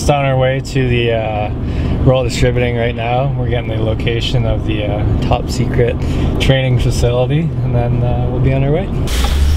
just on our way to the uh, Distributing right now. We're getting the location of the uh, top secret training facility and then uh, we'll be on our way.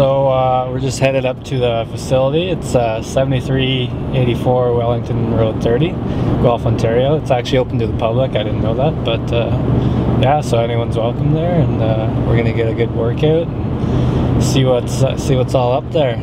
So uh, we're just headed up to the facility. It's uh, 7384 Wellington Road 30, Guelph, Ontario. It's actually open to the public. I didn't know that, but uh, yeah. So anyone's welcome there, and uh, we're gonna get a good workout and see what's see what's all up there.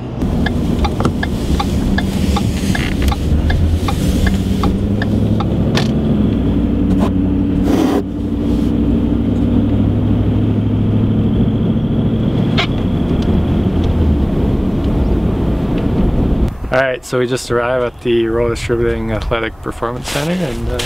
Alright, so we just arrived at the Royal Distributing Athletic Performance Center and uh,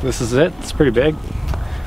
this is it. It's pretty big.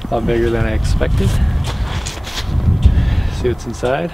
A lot bigger than I expected. See what's inside.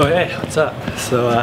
Oh hey, what's up? So uh,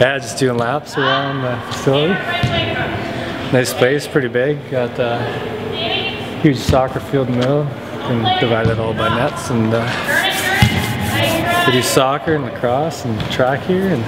yeah, just doing laps around the facility. Nice place, pretty big. Got a uh, huge soccer field in the middle. Can divide it all by nets and uh, we do soccer and lacrosse and track here and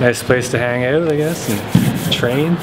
nice place to hang out I guess and train.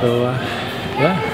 So uh, yeah.